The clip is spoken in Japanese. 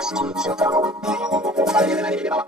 林金一郎太郎。お二人でなりれば。